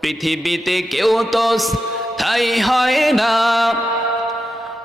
পৃথিবীতে কেউ তো স্থায়ী হয় না।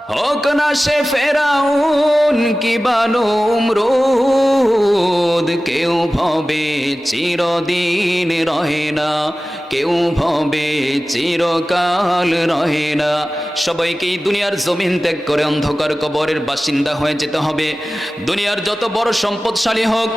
হোক না সে ফেরাউন কি বানুমরুদ কেউ ভবে চিরদিন রহে না। কেউ ভবে চিরকাল রহে না। সবাইকেই দুনিয়ার জমিন ত্যাগ করে অন্ধকার কবরের বাসিন্দা হয়ে যেতে হবে। দুনিয়ার যত বড় সম্পদশালী হোক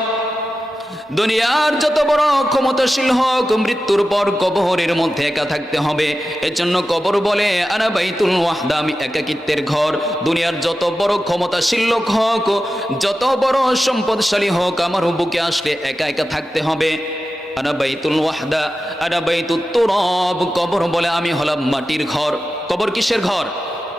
দুনিয়ার যত বড় ক্ষমতাশীল হোক, মৃত্যুর পর কবরের মধ্যে একা থাকতে হবে। এজন্য কবর বলে আনা বাইতুল ওয়াহদা, আমি একাকিত্বের ঘর। দুনিয়ার যত বড় ক্ষমতাশীল লোক হোক, যত বড় সম্পদশালী হোক, আমার বুকে আসলে একা একা থাকতে হবে। আনা বাইতুল ওয়াহদা আনা বাইতুত তুরব। কবর বলে, আমি হলাম মাটির ঘর। কবর কিসের ঘর?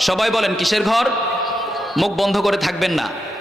সবাই বলেন, কিসের ঘর? মুখ বন্ধ করে থাকবেন না।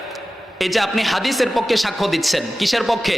এই যে আপনি হাদিসের পক্ষে সাক্ষ্য দিচ্ছেন, কিসের পক্ষে?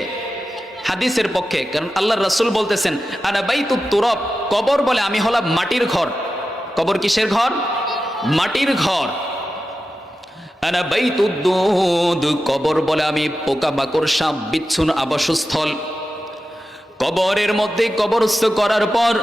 হাদিসের পক্ষে, কারণ আল্লাহ রাসূল বলতেছেন, আনা বাইতুত তুরব কবর বলে, আমি হলাম মাটির ঘর। কবর কিসের ঘর? মাটির ঘর। কবর বলে, আমি পোকা মাকড় সাপ, বিচ্ছুন আবাসস্থল। কবরের মধ্যে কবরস্থ করার পর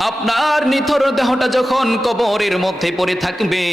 আপনার নিথর দেহটা যখন কবরের মধ্যে পড়ে থাকবে,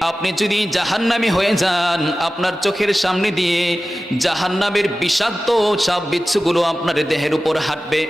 আপনি যদি জাহান্নামি হয়ে যান, আপনার চোখের সামনে দিয়ে জাহান্নামের বিষাক্ত সাপ বিচ্ছুগুলো আপনার দেহের উপর হাঁটবে।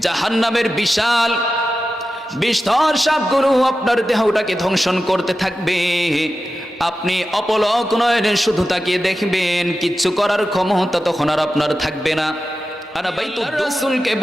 জাহান্নামের বিশাল বিস্তর সাপগুলো আপনার দেহটাকে ধ্বংসন করতে থাকবে। আপনি অপলক নয়নে শুধু তাকিয়ে দেখবেন, কিচ্ছু করার ক্ষমতা তখন আর আপনার থাকবে না।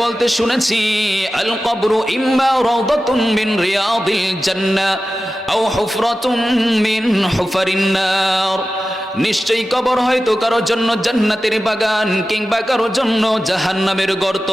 বলতে শুনেছি, আল কবরু ইম্মা নিশ্চয়ই কবর হয়তো কারোর জন্য জান্নাতের বাগান কিংবা কারোর জন্য জাহান্নামের গর্ত।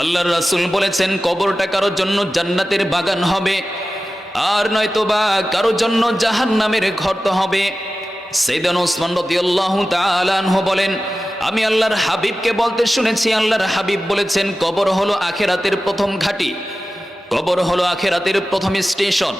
আল্লাহর রাসূল বলেছেন, কবরটা কারোর জন্য জান্নাতের বাগান হবে, আর নয়তো বা কারোর জন্য জাহান্নামের ঘর্ত হবে। সেদান ওসমান রাদিয়াল্লাহু তাআলা বলেন আমি আল্লাহর হাবিবকে বলতে শুনেছি, আল্লাহর হাবিব বলেছেন, কবর হলো আখেরাতের প্রথম ঘাঁটি। কবর হলো আখেরাতের প্রথম স্টেশন।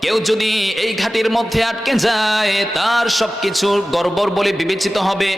কেউ যদি এই ঘাটির মধ্যে আটকে যায়, তার সবকিছু গর্বর বলে বিবেচিত হবে,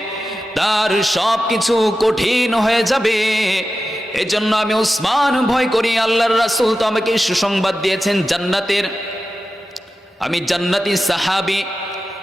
তার সবকিছু কঠিন হয়ে যাবে। এজন্য আমি উসমান ভয় করি, আল্লাহর রাসূল তো আমাকে সুসংবাদ দিয়েছেন জান্নাতের। আমি জান্নাতি সাহাবি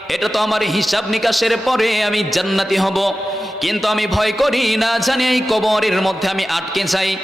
এটা তো আমার হিসাব নিকাশের পরে আমি জান্নাতি হব। কিন্তু আমি ভয় করি না, জানি এই কবরের মধ্যে আমি আটকে যাই।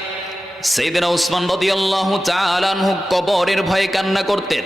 সেইদিন উসমান রাদিয়াল্লাহু তাআলা আনহু কবরের ভয়ে কান্না করতেন।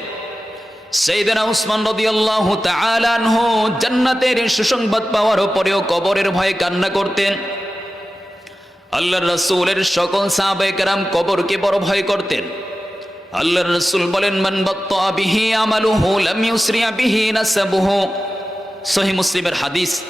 সেইদিন উসমান রাদিয়াল্লাহু তাআলা আনহু জান্নাতের সুসংবাদ পাওয়ার পরেও কবরের ভয়ে কান্না করতেন। আল্লাহ রাসূলের সকল সাহাবায়ে কেরাম কবরকে বড় ভয় করতেন। আল্লাহর রাসূল বলেন, মান বাত্তা বিহি আমালুহু লাম ইউসরিয়া বিহি নাসাবুহু। সহিহ মুসলিমের হাদিস।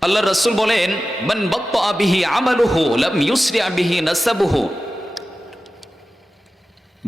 আল্লাহর রাসূল বলেন, মান বাত্তা বিহি আমালুহু লাম ইউসরিয়া বিহি নাসাবুহু।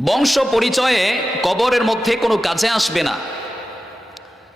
বংশ পরিচয়ে কবরের মধ্যে কোনো কাজে আসবে না।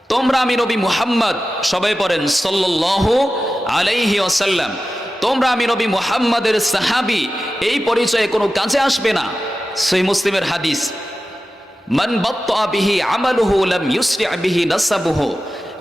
তোমরা আমি নবী মুহাম্মদ, সবাই পড়েন, সাল্লাল্লাহু আলাইহি ওয়াসাল্লাম। তোমরা আমি নবী মুহাম্মাদের সাহাবী, এই পরিচয়ে কোনো কাজে আসবে না। সহি মুসলিমের হাদিস, মান বিহি আমালুহু লাম ইউসরি বিহি নাসাবুহু।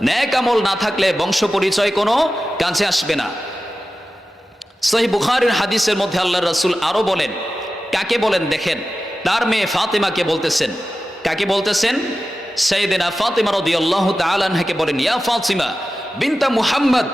ন্যাক আমল না থাকলে বংশ পরিচয় কোনো কাছে আসবে না। সহি বুখারীর হাদিসের মধ্যে আল্লাহ রসুল আরও বলেন, কাকে বলেন দেখেন? তার মেয়ে ফাতেমাকে বলতেছেন। কাকে বলতেছেন? সাইয়েদেনা ফাতেমা রাদিয়াল্লাহু তাআলা আনহাকে বলেন, ইয়া ফাতিমা, বিনতা মুহাম্মদ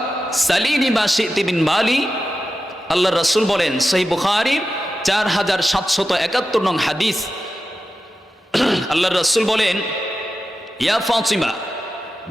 সালিনি মা শিতি বিন মালি? আল্লাহর রাসূল বলেন, সহি বুখারীর চার হাজার সাতশত একাত্তর নং হাদিস। আল্লাহ রসুল বলেন, ইয়া ফাঁসিমা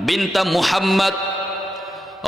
বিনতা মুহাম্মদ,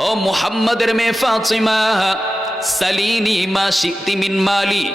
ও মুহাম্মদের মেয়ে ফাঁসিমা সালিনি মা শিতি মিন মালি।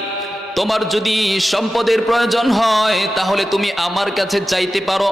তোমার যদি সম্পদের প্রয়োজন হয়, তাহলে তুমি আমার কাছে চাইতে পারো।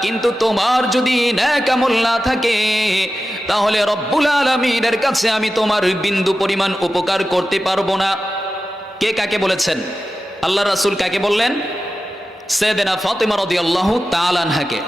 কিন্তু তোমার যদি নেক আমল না থাকে, তাহলে রব্বুল আলামিনের কাছে আমি তোমার বিন্দু পরিমাণ উপকার করতে পারব না। কে কাকে বলেছেন? আল্লাহ রাসূল কাকে বললেন? সৈয়দনা ফাতেমা রাদিয়াল্লাহু তাআলা আনহাকে।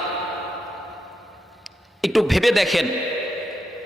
একটু ভেবে দেখেন,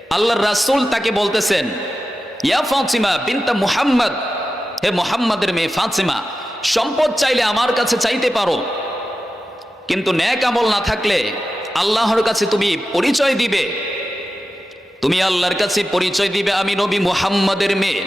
আল্লাহর রাসূল তাকে বলতেছেন, ইয়া ফাতিমা বিনতা মুহাম্মদ। হে মুহাম্মাদের মেয়ে ফাতিমা সম্পদ চাইলে আমার কাছে চাইতে পারো। কিন্তু ন্যাক আমল না থাকলে আল্লাহর কাছে তুমি পরিচয় দিবে। তুমি আল্লাহর কাছে পরিচয় দিবে, আমি নবী মুহাম্মাদের মেয়ে।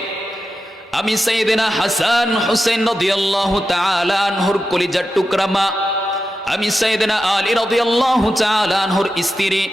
আমি সাইয়েদেনা হাসান হুসেন রাদিয়াল্লাহু তাআলা আনহুর কলিজার টুকরা মা। আমি সাইয়েদেনা আলী রাদিয়াল্লাহু তাআলা আনহুর স্ত্রী।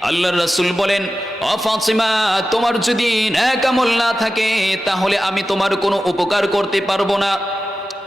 আল্লাহর রাসূল বলেন ও ফাতিমা, তোমার যদি নেক আমল না থাকে, তাহলে আমি তোমার কোনো উপকার করতে পারব না।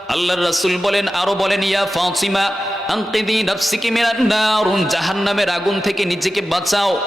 আল্লাহর রাসূল বলেন, আরও বলেন, ইয়া ফাতিমা, আনকিদি নাফসিকি মিনান নার জাহান্নামের আগুন থেকে নিজেকে বাঁচাও।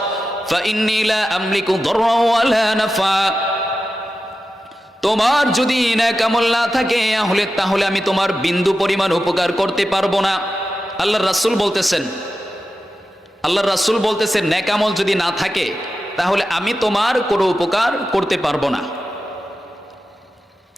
ফাইন্নী লা আমলিকু দাররা ওয়ালা নাফা। তোমার যদি নেক আমল না থাকে তাহলে তাহলে আমি তোমার বিন্দু পরিমাণ উপকার করতে পারব না। আল্লাহর রাসূল বলতেছেন, আল্লাহর রাসূল বলতেছেন নেক আমল যদি না থাকে, তাহলে আমি তোমার কোনো উপকার করতে পারব না।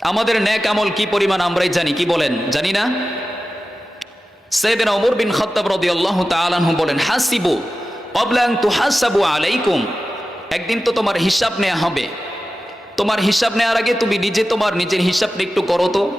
আমাদের ন্যাক আমল কি পরিমাণ আমরাই জানি? কি বলেন? জানি না? একটু করো তো।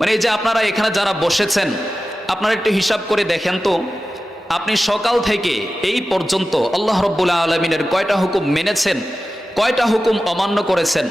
মানে এই যে আপনারা এখানে যারা বসেছেন, আপনারা একটু হিসাব করে দেখেন তো। আপনি সকাল থেকে এই পর্যন্ত আল্লাহ রব্বুল আলমিনের কয়টা হুকুম মেনেছেন, কয়টা হুকুম অমান্য করেছেন?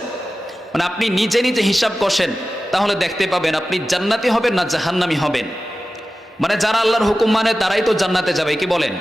মানে আপনি নিজে নিজে হিসাব কষেন, তাহলে দেখতে পাবেন আপনি জান্নাতি হবেন না জাহান্নামি হবেন। মানে যারা আল্লাহর হুকুম মানে তারাই তো জান্নাতে যাবে, কি বলেন?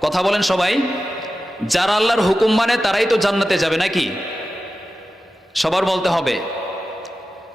কথা বলেন সবাই। যারা আল্লাহর হুকুম মানে তারাই তো জান্নাতে যাবে, নাকি? সবার বলতে হবে।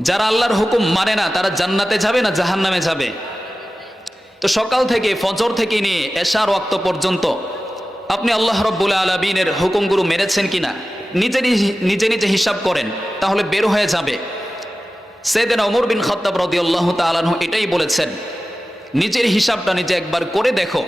যারা আল্লাহর হুকুম মানে না, তারা জান্নাতে যাবে না জাহান্নামে যাবে? তো সকাল থেকে, ফজর থেকে নিয়ে এশার ওয়াক্ত পর্যন্ত আপনি আল্লাহ রব্বুল আলমিনের হুকুমগুলো মেরেছেন কিনা? নিজে নিজে- নিজে হিসাব করেন, তাহলে বের হয়ে যাবে। সেদিন অমর বিন খত্তাব রদি আল্লাহ তালাহ এটাই বলেছেন, নিজের হিসাবটা নিজে একবার করে দেখো।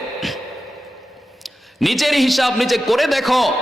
নিজের হিসাব নিজে করে দেখো,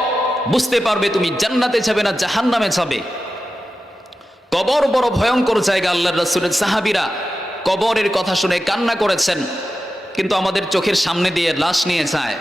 বুঝতে পারবে তুমি জান্নাতে যাবে না জাহান্নামে যাবে। কবর বড় ভয়ঙ্কর জায়গা আল্লাহ রসুলের সাহাবিরা কবরের কথা শুনে কান্না করেছেন, কিন্তু আমাদের চোখের সামনে দিয়ে লাশ নিয়ে যায়।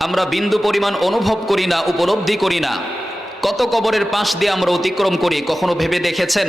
আমরা বিন্দু পরিমাণ অনুভব করি না, উপলব্ধি করি না। কত কবরের পাশ দিয়ে আমরা অতিক্রম করি, কখনো ভেবে দেখেছেন?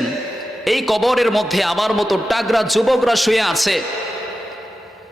এই কবরের মধ্যে আমার মতো টাগরা যুবকরা শুয়ে আছে।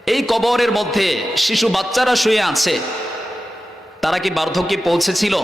এই কবরের মধ্যে শিশু বাচ্চারা শুয়ে আছে। তারা কি বার্ধক্যে পৌঁছেছিল?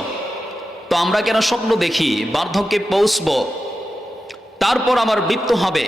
তো আমরা কেন স্বপ্ন দেখি, বার্ধক্যে পৌঁছব? তারপর আমার মৃত্যু হবে।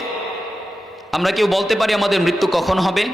আমরা কেউ বলতে পারি আমাদের মৃত্যু কখন হবে?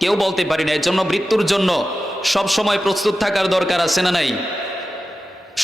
কেউ বলতে পারি না এর জন্য মৃত্যুর জন্য সব সময় প্রস্তুত থাকার দরকার আছে না নাই?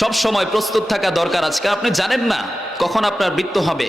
সব সময় প্রস্তুত থাকা দরকার আজকে। আপনি জানেন না কখন আপনার মৃত্যু হবে।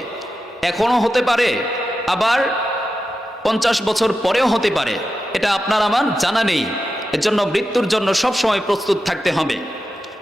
এখনও হতে পারে, আবার পঞ্চাশ বছর পরেও হতে পারে। এটা আপনার আমার জানা নেই। এর জন্য মৃত্যুর জন্য সব সময় প্রস্তুত থাকতে হবে।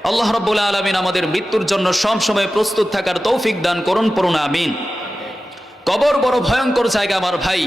আল্লাহ রব্বুল আলমিন আমাদের মৃত্যুর জন্য সব সময় প্রস্তুত থাকার তৌফিক দান করুন, পড়ুন, আমিন। কবর বড় ভয়ঙ্কর জায়গা আমার ভাই।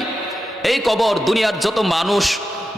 এই কবর দুনিয়ার যত মানুষ,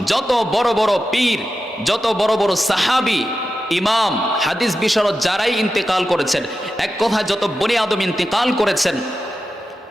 যত বড় বড় পীর, যত বড় বড় সাহাবি ইমাম, হাদিস বিশারদ যারাই ইন্তেকাল করেছেন, এক কথায় যত বনি আদম ইন্তেকাল করেছেন,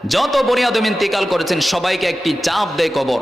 যত বনি আদম ইন্তেকাল করেছেন, সবাইকে একটি চাপ দেয় কবর।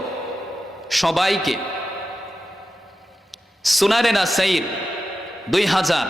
সবাইকে। সুনারে না সাইর দুই হাজার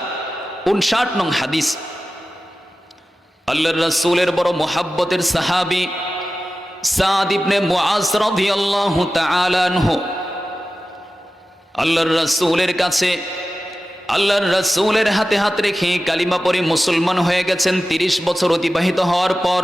উনষাট নং হাদিস। আল্লাহর রাসূলের বড় মোহাব্বতের সাহাবী আল্লাহর রাসূলের কাছে আল্লাহর রাসূলের হাতে হাত রেখে কালিমা পড়ে মুসলমান হয়ে গেছেন 30 বছর অতিবাহিত হওয়ার পর।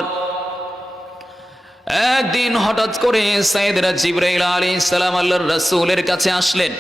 একদিন হঠাৎ করে সাইয়েদনা জিবরাইল আলাইহিস সালাম আল্লাহর রাসূলের কাছে আসলেন।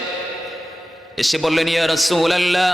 এসে বললেন, ইয়া রাসূলুল্লাহ,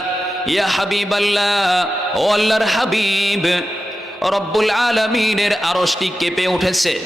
ইয়া হাবিবাল্লাহ, ও আল্লাহর হাবিব, রব্বুল আলামিনের আরশটি কেঁপে উঠেছে।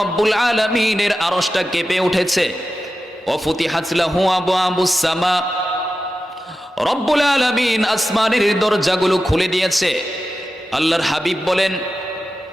রব্বুল আলামিনের আরশটা কেঁপে উঠেছে। রব্বুল আলামিন আসমানের দরজাগুলো খুলে দিয়েছে। আল্লাহর হাবিব বলেন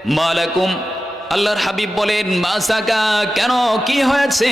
মালাকুম আল্লাহর হাবিব বলেন মাসাকা কেন? কি হয়েছে?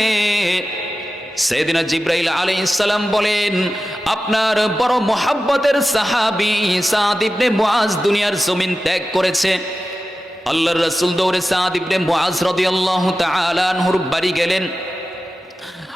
সেদিনা জিব্রাইল আলাইহিস সালাম বলেন, আপনার বড় মোহাব্বতের সাহাবী সাদ ইবনে মুআজ দুনিয়ার জমিন ত্যাগ করেছে। আল্লাহর রাসূল দৌড়ে সাদ ইবনে মুআজ রাদিয়াল্লাহু তাআলা আনহুর বাড়ি গেলেন।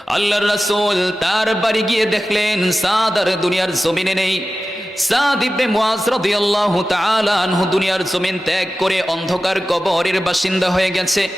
আল্লাহর রাসূল তার বাড়ি গিয়ে দেখলেন, সাদ আর দুনিয়ার জমিনে নেই। সাদ ইবনে মুআজ রাদিয়াল্লাহু তাআলা আনহু দুনিয়ার জমিন ত্যাগ করে অন্ধকার কবরের বাসিন্দা হয়ে গেছে।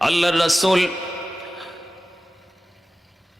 আল্লাহর রাসূল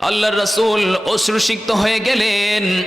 আল্লাহর রাসূল অশ্রুসিক্ত হয়ে গেলেন।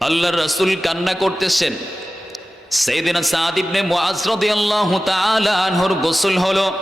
আল্লাহর রাসূল কান্না করতেছেন। সেইদিনা সাদ ইবনে মুআজ রাদিয়াল্লাহু তাআলা আনহুর গোসল হলো।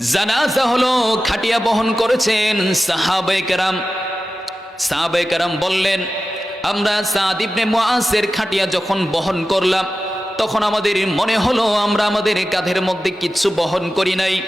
জানাজা হলো, খাটিয়া বহন করেছেন সাহাবায়ে কেরাম। সাহাবায়ে কেরাম বললেন, আমরা সাদ ইবনে খাটিয়া যখন বহন করলাম, তখন আমাদের মনে হলো, আমরা আমাদের কাঁধের মধ্যে কিচ্ছু বহন করি নাই।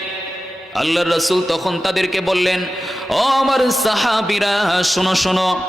আল্লাহ রসুল তখন তাদেরকে বললেন, ও আমার সাহাবীরা, শোনো শোনো।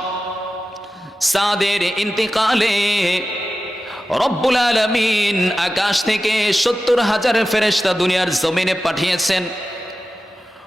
সাদের ইন্তিকালে রব্বুল আলমিন আকাশ থেকে সত্তর হাজার ফেরেস্তা দুনিয়ার জমিনে পাঠিয়েছেন।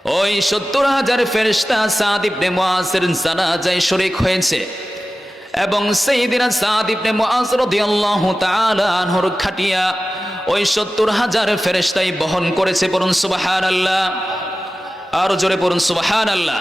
ওই সত্তর হাজার ফেরেস্তা সাদ ইবনে মুআজের জানাজায় শরীক হয়েছে এবং সেই দিন সাদ ইবনে মুআজ রাদিয়াল্লাহু তাআলা আনহুর খাটিয়া ওই সত্তর হাজার ফেরেস্তাই বহন করেছে পড়ুন সুবহানাল্লাহ। আরও জোরে পড়ুন সুবহানাল্লাহ।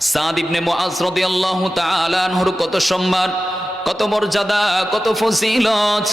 সাদ ইবনে মুআজ রাদিয়াল্লাহু তাআলা আনহুর কত সম্মান। কত মর্যাদা, কত ফজিলত।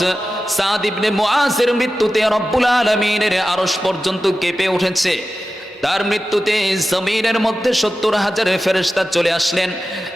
সাদ ইবনে মুআজের মৃত্যুতে রব্বুল আলামিনের আরশ পর্যন্ত কেঁপে উঠেছে। তার মৃত্যুতে জমিনের মধ্যে সত্তর হাজার ফেরেশতা চলে আসলেন।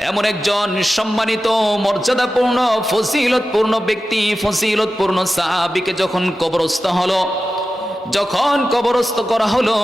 এমন একজন সম্মানিত, মর্যাদাপূর্ণ, ফজিলতপূর্ণ ব্যক্তি, ফজিলতপূর্ণ সাহাবিকে যখন কবরস্থ হলো, যখন কবরস্থ করা হলো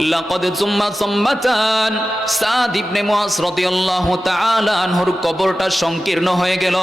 লাকাদ জুম্মা সাম্মাতান। সাদ ইবনে মুআজ রাদিয়াল্লাহু তাআলা আনহুর কবরটা সংকীর্ণ হয়ে গেল।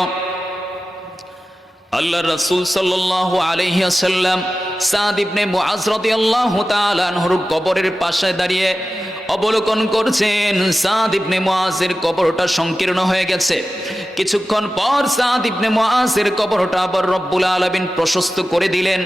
আল্লাহর রাসূল সাল্লাল্লাহু আলাইহি ওয়াসাল্লাম সাদ ইবনে মুআজ রাদিয়াল্লাহু তাআলা আনহুর কবরের পাশে দাঁড়িয়ে অবলোকন করছেন, সাদ ইবনে মুআজের কবরটা সংকীর্ণ হয়ে গেছে। কিছুক্ষণ পর সাদ ইবনে মুআজের কবরটা আবার রব্বুল আলামিন প্রশস্ত করে দিলেন।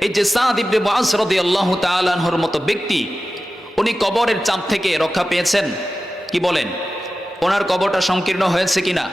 এই যে সাদ ইবনে মুআজ রাদিয়াল্লাহু তাআলা আনহুর মতো ব্যক্তি, উনি কবরের চাপ থেকে রক্ষা পেয়েছেন। কি বলেন? ওনার কবরটা সংকীর্ণ হয়েছে কিনা?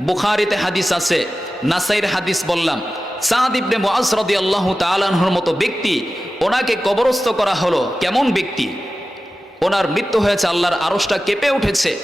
বুখারিতে হাদিস আছে নাসাইর হাদিস বললাম, সাদ ইবনে মুআজ রাদিয়াল্লাহু তাআলা আনহুর মতো ব্যক্তি, ওনাকে কবরস্থ করা হলো কেমন ব্যক্তি? ওনার মৃত্যু হয়েছে আল্লাহর আরশটা কেঁপে উঠেছে।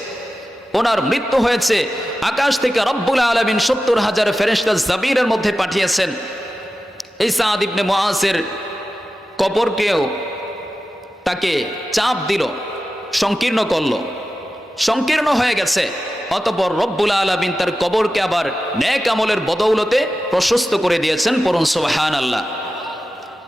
ওনার মৃত্যু হয়েছে আকাশ থেকে রব্বুল আলামিন সত্তর হাজার ফেরেশতা জাবিরের মধ্যে পাঠিয়েছেন। এই সাদ ইবনে মুআজের কবরকেও তাকে চাপ দিল, সংকীর্ণ করল। সংকীর্ণ হয়ে গেছে। অতপর রব্বুল আলমিন তার কবরকে আবার ন্যাক আমলের বদৌলতে প্রশস্ত করে দিয়েছেন পরম সোহান আল্লাহ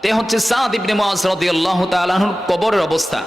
তে হচ্ছে সাদ ইবনে মুআজ রাদিয়াল্লাহু তাআলার কবরের অবস্থা।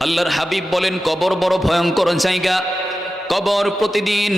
আল্লাহর হাবিব বলেন, কবর বড় ভয়ঙ্কর জায়গা। কবর প্রতিদিন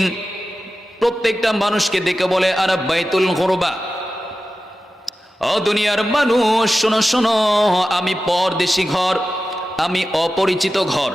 প্রত্যেকটা মানুষকে দেখে বলে, আর বাইতুল গরবা। ও দুনিয়ার মানুষ, শোনো শোনো, আমি পরদেশি ঘর, আমি অপরিচিত ঘর।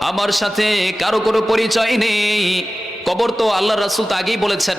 আমার সাথে কারও কোনো পরিচয় নেই। কবর তো আল্লাহ রাসূল তো আগেই বলেছেন,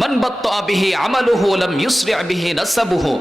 মান বাত্তা বিহি আমালুহু লাম নাসাবুহু।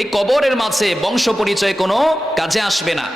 এই কবরের মাঝে বংশ পরিচয় কোনো কাজে আসবে না।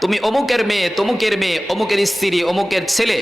তুমি অমুকের মেয়ে, তমুকের মেয়ে, অমুকের স্ত্রী, অমুকের ছেলে,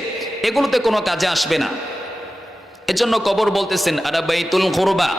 এগুলোতে কোনো কাজে আসবে না। এজন্য কবর বলতেছেন আরাবাইতুল কুরবা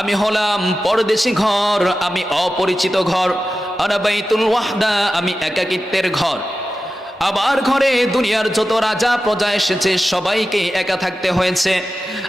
আমি হলাম পরদেশি ঘর, আমি অপরিচিত ঘর। ওয়াহদা, আমি একাকিত্বের ঘর। আবার ঘরে দুনিয়ার যত রাজা প্রজা এসেছে, সবাইকে একা থাকতে হয়েছে।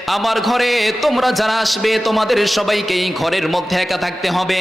আমার ঘরে তোমরা যারা আসবে, তোমাদের সবাইকেই ঘরের মধ্যে একা থাকতে হবে।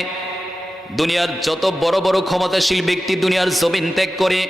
দুনিয়ার যত বড় বড় ক্ষমতাশীল ব্যক্তি দুনিয়ার জমিন ত্যাগ করে,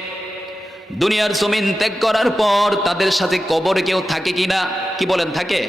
দুনিয়ার জমিন ত্যাগ করার পর তাদের সাথে কবরে কেউ থাকে কিনা? কি বলেন, থাকে?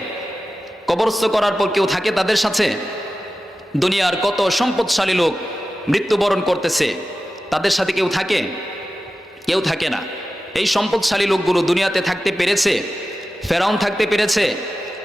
কবরস্থ করার পর কেউ থাকে তাদের সাথে? দুনিয়ার কত সম্পদশালী লোক মৃত্যুবরণ করতেছে, তাদের সাথে কেউ থাকে? কেউ থাকে না। এই সম্পদশালী লোকগুলো দুনিয়াতে থাকতে পেরেছে? ফেরাউন থাকতে পেরেছে?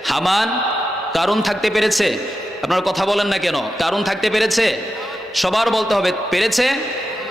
হামান? কারুন থাকতে পেরেছে? আপনারা কথা বলেন না কেন? কারণ থাকতে পেরেছে? সবার বলতে হবে, পেরেছে?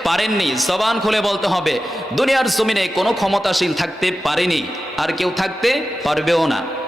পারেননি। জবান খুলে বলতে হবে, দুনিয়ার জমিনে কোনো ক্ষমতাশীল থাকতে পারেনি। আর কেউ থাকতে পারবেও না।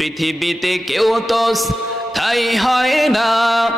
পৃথিবীতে কেউ তো স্থায়ী হয় না।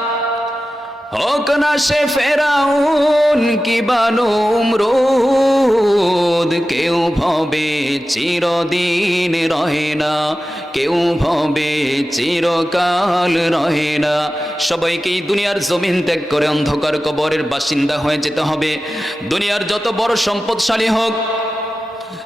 হোক না সে ফেরাউন কি বানুমরুদ কেউ ভবে চিরদিন রহে না। কেউ ভবে চিরকাল রহে না। সবাইকেই দুনিয়ার জমিন ত্যাগ করে অন্ধকার কবরের বাসিন্দা হয়ে যেতে হবে। দুনিয়ার যত বড় সম্পদশালী হোক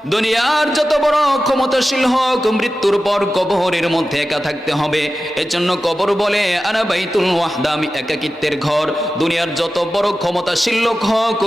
দুনিয়ার যত বড় ক্ষমতাশীল হোক, মৃত্যুর পর কবরের মধ্যে একা থাকতে হবে। এজন্য কবর বলে, আনা বাইতুল ওয়াহদা আমি একাকিত্বের ঘর। দুনিয়ার যত বড় ক্ষমতাশীল লোক হোক,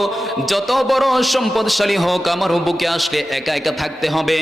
যত বড় সম্পদশালী হোক, আমার বুকে আসলে একা একা থাকতে হবে।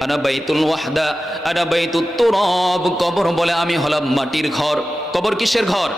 আনা বাইতুল ওয়াহদা আনা বাইতুত তুরব কবর বলে, আমি হলাম মাটির ঘর। কবর কিসের ঘর?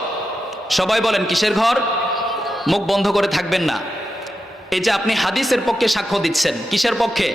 সবাই বলেন কিসের ঘর? মুখ বন্ধ করে থাকবেন না। এই যে আপনি হাদিসের পক্ষে সাক্ষ্য দিচ্ছেন, কিসের পক্ষে?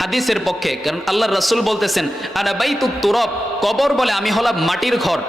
হাদিসের পক্ষে, কারণ আল্লাহ রাসূল বলতেছেন, আনা বাইতু তুরব কবর বলে আমি হলাম মাটির ঘর।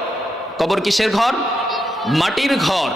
কবর কিসের ঘর? মাটির ঘর।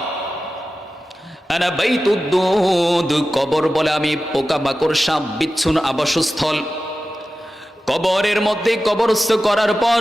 আনা বাইতু দুদ কবর বলে আমি পোকা মাকড় সাপ, বিচ্ছুন আবাসস্থল। কবরের মধ্যে কবরস্থ করার পর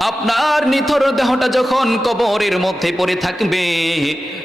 আপনার নিথর দেহটা যখন কবরের মধ্যে পড়ে থাকবে,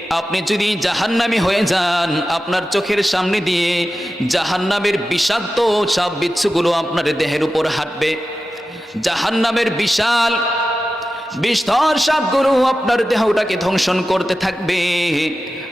আপনি যদি জাহান্নামি হয়ে যান, আপনার চোখের সামনে দিয়ে জাহান্নামের বিষাক্ত সাপ বিচ্ছুগুলো আপনার দেহের উপর হাঁটবে। জাহান্নামের বিশাল বিস্তর সাপগুলো আপনার দেহটাকে ধ্বংসন করতে থাকবে।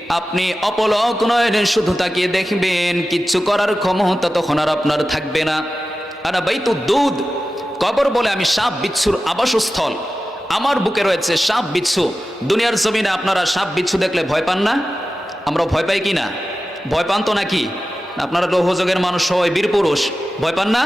আপনি অপলক নয়নে শুধু তাকিয়ে দেখবেন, কিচ্ছু করার ক্ষমতা তখন আর আপনার থাকবে না। আর বাইতু দুধ। কবর বলে আমি সাপ বিচ্ছুর আবাসস্থল। আমার বুকে রয়েছে সাপ বিচ্ছু। দুনিয়ার জমিনে আপনারা সাপ বিচ্ছু দেখলে ভয় পান না? আমরা ভয় পাই কি না? ভয় পান তো নাকি? আপনারা লৌহযোগের মানুষ সবাই বীর পুরুষ। ভয় পান না?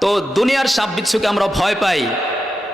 তো দুনিয়ার সাপ বিচ্ছুকে আমরা ভয় পাই।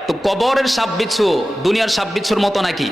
তো কবরের সাপ বিচ্ছু দুনিয়ার সাপ বিচ্ছুর মতো নাকি?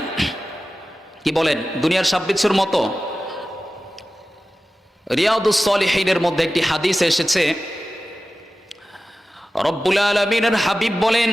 কি বলেন? দুনিয়ার সাপ বিচ্ছুর মতো? রিয়াদুস সলিহিনের মধ্যে একটি হাদিস এসেছে। রব্বুল আলমিনের হাবিব বলেন,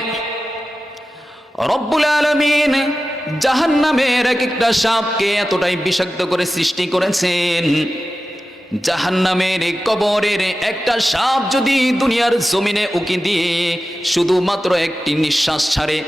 রব্বুল আলমিন জাহান্নামের এক একটা সাপকে এতটাই বিষাক্ত করে সৃষ্টি করেছেন। জাহান্নামের এই কবরের একটা সাপ যদি দুনিয়ার জমিনে উকি দিয়ে শুধুমাত্র একটি নিঃশ্বাস ছাড়ে,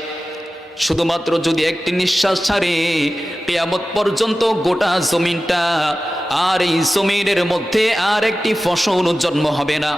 শুধুমাত্র যদি একটি নিঃশ্বাস ছাড়ে, কেয়ামত পর্যন্ত গোটা জমিনটা আর এই জমিনের মধ্যে আর একটি ফসল জন্ম হবে না।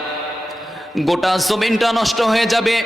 গোটা জমিনটা নষ্ট হয়ে যাবে।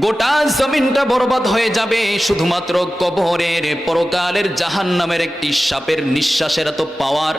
গোটা জমিনটা বরবাদ হয়ে যাবে। শুধুমাত্র কবরের পরকালের জাহান নামের একটি সাপের নিঃশ্বাসের এত পাওয়ার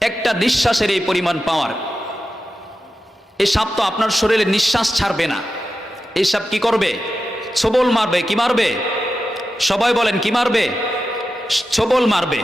একটা নিঃশ্বাসের এই পরিমাণ পাওয়ার এই সাপ তো আপনার শরীরে নিঃশ্বাস ছাড়বে না। এই সাপ কি করবে? ছবল মারবে, কি মারবে? সবাই বলেন, কি মারবে? ছবল মারবে।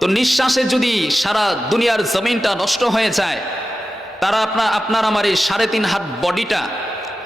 তো নিঃশ্বাসে যদি সারা দুনিয়ার জমিনটা নষ্ট হয়ে যায় তারা আপনার আপনার আমার এই সাড়ে তিন হাত বডিটা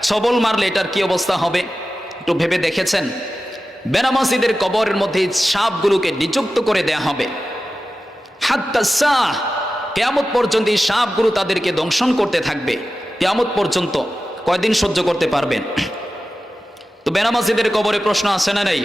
ছবল মারলে এটার কি অবস্থা হবে? একটু ভেবে দেখেছেন? বেনামাজিদের কবরের মধ্যে সাপগুলোকে নিযুক্ত করে দেয়া হবে। হাত্তাসাহ কেয়ামত পর্যন্ত এই সাপগুলো তাদেরকে দংশন করতে থাকবে। কেয়ামত পর্যন্ত কয়দিন সহ্য করতে পারবেন? তো বেনামাজিদের কবরে প্রশ্ন আছে না নেই?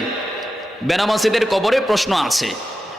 বেনামাজিদের কবরে প্রশ্ন আছে।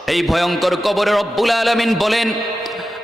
এই ভয়ঙ্কর কবরের রব্বুল আলমিন বলেন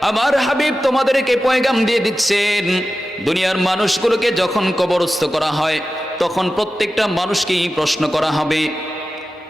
আমার হাবিব তোমাদেরকে পয়গাম দিয়ে দিচ্ছেন। দুনিয়ার মানুষগুলোকে যখন কবরস্থ করা হয়, তখন প্রত্যেকটা মানুষকেই প্রশ্ন করা হবে।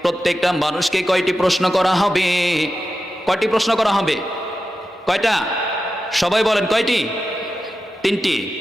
প্রত্যেকটা মানুষকে কয়টি প্রশ্ন করা হবে? কয়টি প্রশ্ন করা হবে? কয়টা? সবাই বলেন, কয়টি? তিনটি।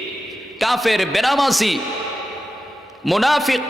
কাফের বেনামাসি মুনাফিক,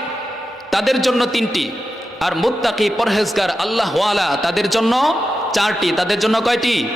তাদের জন্য তিনটি। আর মুত্তাকি, পরহেজগার, আল্লাহওয়ালা, তাদের জন্য চারটি। তাদের জন্য কয়টি?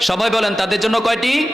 সবাই বলেন, তাদের জন্য কয়টি?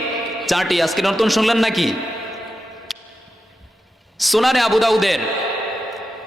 চারটি। আজকে নতুন শুনলেন নাকি? সোনারে আবু দাউদের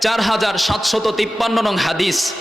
চার হাজার সাতশত তিপ্পান্ন নং হাদিস।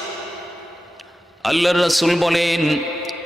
আল্লাহর রসুল বলেন,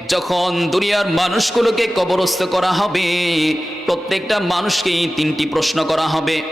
যখন দুনিয়ার মানুষগুলোকে কবরস্থ করা হবে, প্রত্যেকটা মানুষকেই তিনটি প্রশ্ন করা হবে।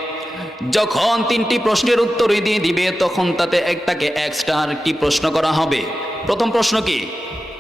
যখন তিনটি প্রশ্নের উত্তর দিয়ে দিবে, তখন তাতে একটাকে এক্সট্রা আরেকটি প্রশ্ন করা হবে। প্রথম প্রশ্ন কি?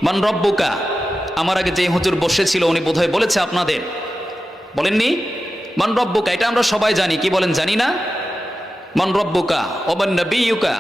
মান রব্বুকা। আমার আগে যে হুজুর বসেছিল, উনি বোধহয় বলেছে আপনাদের। বলেননি? মান রব্বুকা, এটা আমরা সবাই জানি, কি বলেন জানি না? মান রব্বুকা, ওমান নবিউকা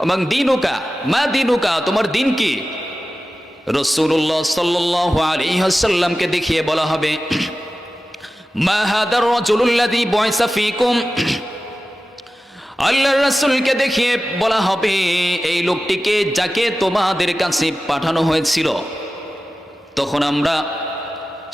এবং দিনুকা, মা দিনুকা, তোমার দিন কি? রসুল্লাহ সাল্লাহ আলিহাসাল্লামকে দেখিয়ে বলা হবে দেখিয়ে বলা হবে, এই লোকটিকে যাকে তোমাদের কাছে পাঠানো হয়েছিল। তখন আমরা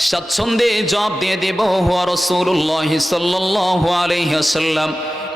স্বাচ্ছন্দ্যে জবাব দিয়ে দেব, হুয়া রসুল্লাহ আলাইহি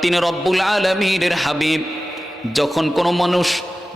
তিনি রব্বুল আলামিনের হাবিব। যখন কোনো মানুষ,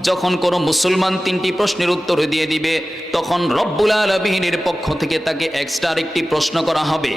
যখন কোনো মুসলমান তিনটি প্রশ্নের উত্তর দিয়ে দিবে, তখন রব্বুল আলমিনের পক্ষ থেকে তাকে এক্সট্রা আরেকটি প্রশ্ন করা হবে।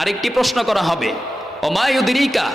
আরেকটি প্রশ্ন করা হবে অমায়ুদিরিকা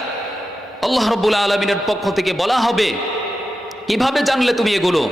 আল্লাহ রব্বুল আলমিনের পক্ষ থেকে বলা হবে, কীভাবে জানলে তুমি এগুলো?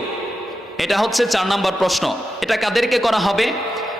এটা হচ্ছে চার নাম্বার প্রশ্ন। এটা কাদেরকে করা হবে?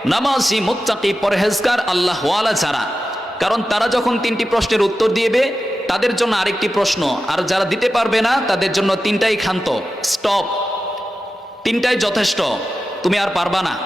নামাজি, মুত্তাকি, পরহেজগার আল্লাহ ওয়ালা যারা। কারণ তারা যখন তিনটি প্রশ্নের উত্তর দিবে তাদের জন্য আরেকটি প্রশ্ন। আর যারা দিতে পারবে না, তাদের জন্য তিনটাই ক্ষান্ত। স্টপ। তিনটাই যথেষ্ট। তুমি আর পারবা না।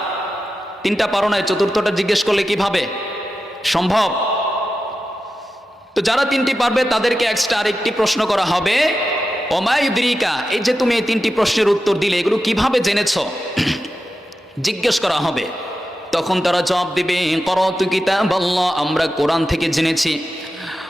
তিনটা পারো না চতুর্থটা জিজ্ঞেস করলে কীভাবে? সম্ভব? তো যারা তিনটি পারবে, তাদেরকে এক্সট্রা আরেকটি প্রশ্ন করা হবে। অমায়ুদ্রিকা এই যে তুমি এই তিনটি প্রশ্নের উত্তর দিলে, এগুলো কীভাবে জেনেছ? জিজ্ঞেস করা হবে। তখন তারা জবাব দিবে, করতু কিতাব আল্লাহ আমরা কোরআন থেকে জেনেছি,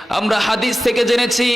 আমরা হাদিস থেকে জেনেছি,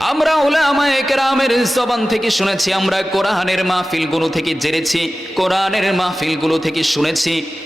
আমরা ওলামায়ে কেরামের জবান থেকে শুনেছি, আমরা কোরআনের মাহফিলগুলো থেকে জেনেছি, কোরআনের মাহফিলগুলো থেকে শুনেছি।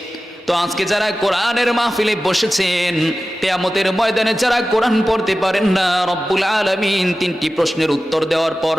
তো আজকে যারা কোরআনের মাহফিলে বসেছেন তেয়ামতের ময়দানে যারা কোরআন পড়তে পারেন না, রব্বুল আলমিন তিনটি প্রশ্নের উত্তর দেওয়ার পর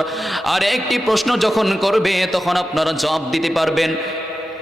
আর একটি প্রশ্ন যখন করবে, তখন আপনারা জবাব দিতে পারবেন,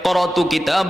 করতু কিতাব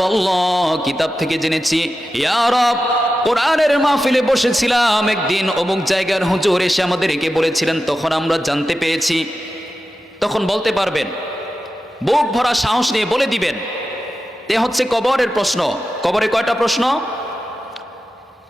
কিতাব থেকে জেনেছি, ইয়া রব, কোরআনের মাহফিলে বসেছিলাম, একদিন অমুক জায়গার হুজুর এসে আমাদেরকে বলেছিলেন, তখন আমরা জানতে পেয়েছি তখন বলতে পারবেন, বুক ভরা সাহস নিয়ে বলে দিবেন এ হচ্ছে কবরের প্রশ্ন। কবরে কয়টা প্রশ্ন?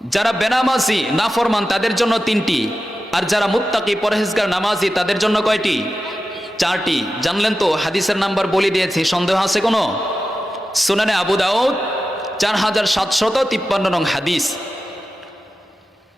যারা বেনামাজি না ফরমান তাদের জন্য তিনটি। আর যারা মুত্তাকি, পরহেজগার, নামাজি, তাদের জন্য কয়টি? চারটি। জানলেন তো, হাদিসের নাম্বার বলে দিয়েছি, সন্দেহ আছে কোনো? সুনানে আবু দাউদ চার হাজার সাতশত তিপ্পান্ন নং হাদিস।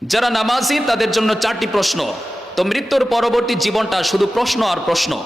যারা নামাজি, তাদের জন্য চারটি প্রশ্ন। তো মৃত্যুর পরবর্তী জীবনটা শুধু প্রশ্ন আর প্রশ্ন।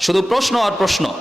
শুধু প্রশ্ন আর প্রশ্ন।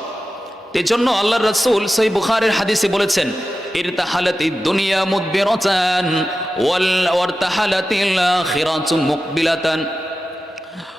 এই জন্য আল্লাহ রসুল সই বুখারের হাদিসে বলেছেন, ইরতাহালাতি দুনিয়া মুদবিরাতান ওয়াল ওয়ারতাহালাতিল আখিরাতু মুকবিলাতান।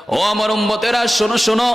ও আমার উম্মতেরা, শোনো শোনো।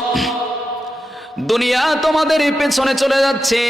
দুনিয়া তোমাদের পেছনে চলে যাচ্ছে।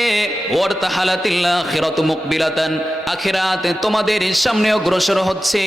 আখিরাত তোমাদের সামনে অগ্রসর হচ্ছে।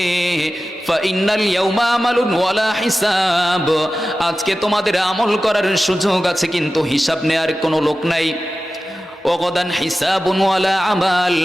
ফাইনাল ইয়াউমা আমালুন ওয়ালা হিসাব। আজকে তোমাদের আমল করার সুযোগ আছে, কিন্তু হিসাব নেয়ার কোনো লোক নাই। ওগদান হিসাবুন ওয়ালা আমাল।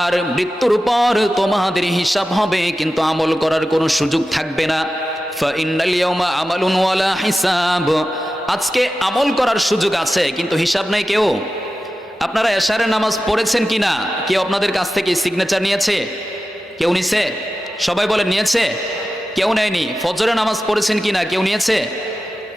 আর মৃত্যুর পর তোমাদের হিসাব হবে, কিন্তু আমল করার কোনো সুযোগ থাকবে না। ফাইনাল ইয়াউমা আমালুন ওয়ালা হিসাব। আজকে আমল করার সুযোগ আছে, কিন্তু হিসাব নাই কেউ। আপনারা এশারের নামাজ পড়েছেন কি না কেউ আপনাদের কাছ থেকে সিগনেচার নিয়েছে? কেউ নিছে? সবাই বলে, নিয়েছে? কেউ নেয়নি। ফজরে নামাজ পড়েছেন কি না কেউ নিয়েছে?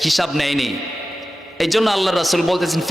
হিসাব নেয়নি। এই জন্য আল্লাহ রাসুল বলতেছেন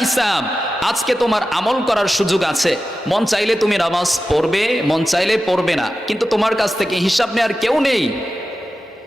হিসাব। আজকে তোমার আমল করার সুযোগ আছে। মন চাইলে তুমি নামাজ পড়বে, মন চাইলে পড়বে না। কিন্তু তোমার কাছ থেকে হিসাব নেওয়ার কেউ নেই।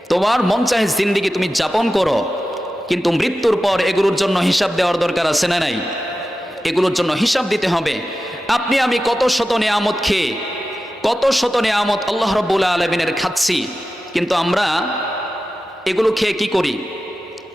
তোমার মন চাহে জিন্দিগি তুমি যাপন করো। কিন্তু মৃত্যুর পর এগুলোর জন্য হিসাব দেওয়ার দরকার আছে না নাই? এগুলোর জন্য হিসাব দিতে হবে। আপনি আমি কত শত নেয়ামত খেয়ে কত শত নেয়ামত আল্লাহ রব্বুল আলমিনের খাচ্ছি, কিন্তু আমরা এগুলো খেয়ে কি করি?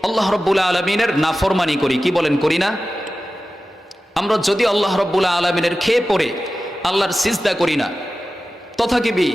আল্লাহ রব্বুল আলমিনের নাফরমানি করি, কি বলেন করি না? আমরা যদি আল্লাহ রব্বুল আলমিনের খেয়ে পড়ে, আল্লাহর সিজদা করি না, তথাকিবি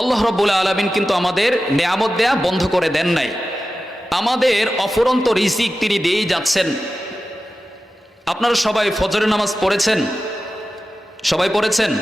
আল্লাহ রব্বুল আলমিন কিন্তু আমাদের নেয়ামত দেয়া বন্ধ করে দেন নাই। আমাদের অফুরন্ত রিজিক তিনি দিয়েই যাচ্ছেন। আপনারা সবাই ফজরের নামাজ পড়েছেন? সবাই পড়েছেন?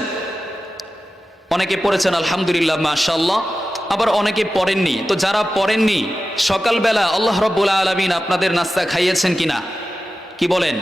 অনেকে পড়েছেন, আলহামদুলিল্লাহ মাশাল্লাহ আবার অনেকে পড়েননি। তো যারা পড়েননি, সকালবেলা আল্লাহ রব্বুল আলমিন আপনাদের নাস্তা খাইয়েছেন কিনা? কি বলেন?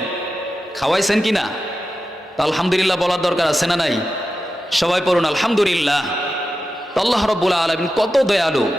খাওয়াইছেন কিনা? তা আলহামদুলিল্লাহ বলার দরকার আছে না নাই? সবাই পড়ুন, আলহামদুলিল্লাহ। আল্লাহ রব্বুল আলমিন কত দয়ালু।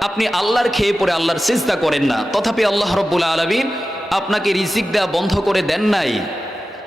আপনি আল্লাহর খেয়ে পড়ে আল্লাহর চিন্তা করেন না। তথাপি আল্লাহ রব্বুল আলমিন আপনাকে রিজিক দেওয়া বন্ধ করে দেন নাই।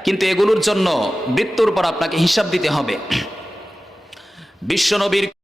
কিন্তু এগুলোর জন্য মৃত্যুর পর আপনাকে হিসাব দিতে হবে। বিশ্বনবীর